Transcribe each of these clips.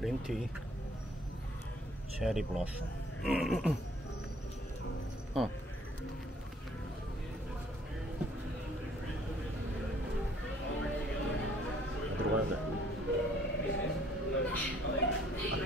그린티. 체리 블러스 어. 들어가야 돼.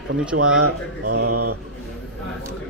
건니치와 어,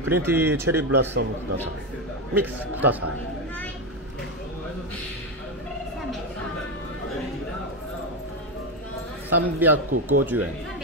그린티 체리 블러썸 쿠다사. 뭐 믹스 쿠다사. 삼비아쿠 고주엔.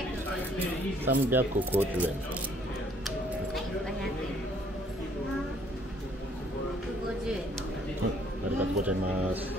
三百五十円うんありがとうございます。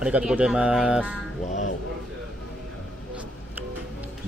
ありがとうございます。わお。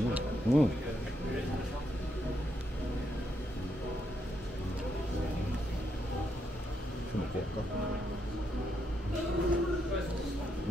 음. 음. 좀 먹고 갈까? 음. 음.